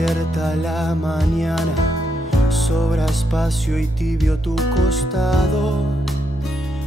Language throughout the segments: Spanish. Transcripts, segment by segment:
llega la mañana, sobra espacio y tibio tu costado,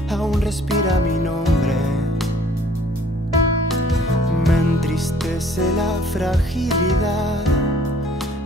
aún respira mi nombre. Me entristece la fragilidad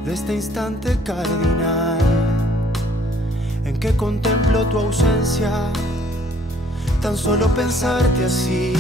de este instante cardinal en que contemplo tu ausencia, tan solo pensarte así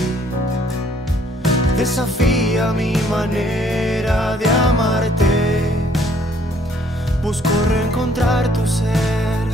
desafía mi manera de amarte. Busco reencontrar tu ser,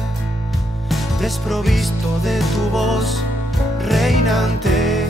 desprovisto de tu voz reinante.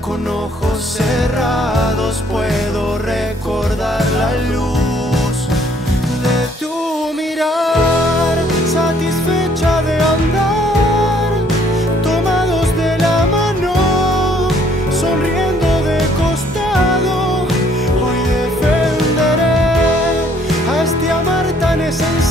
Con ojos cerrados puedo recordar la luz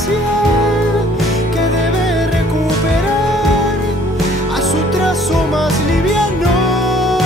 que debe recuperar a su trazo más liviano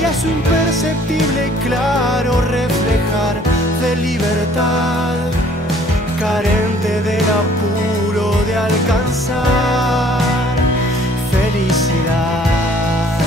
y a su imperceptible claro reflejar de libertad, carente del apuro de alcanzar felicidad.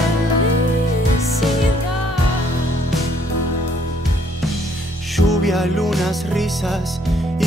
Lluvia, lunas, risas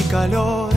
calor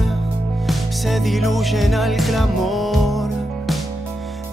se diluyen al clamor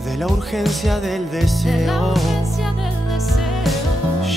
de la urgencia del deseo.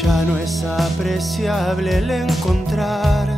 Ya no es apreciable el encontrar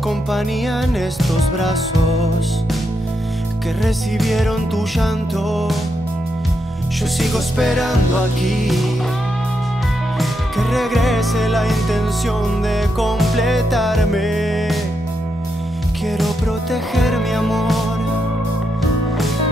compañía en estos brazos que recibieron tu llanto. Yo sigo esperando aquí que regrese la intención de completarme. Quiero proteger mi amor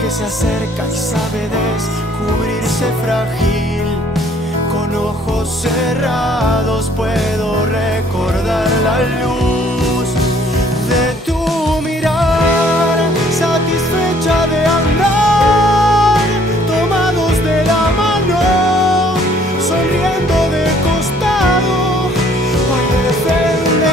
que se acerca y sabe descubrirse frágil. Con ojos cerrados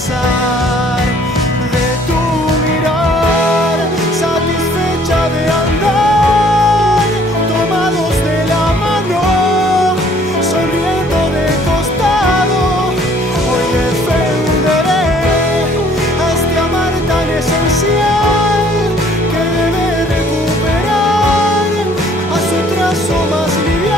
libertad,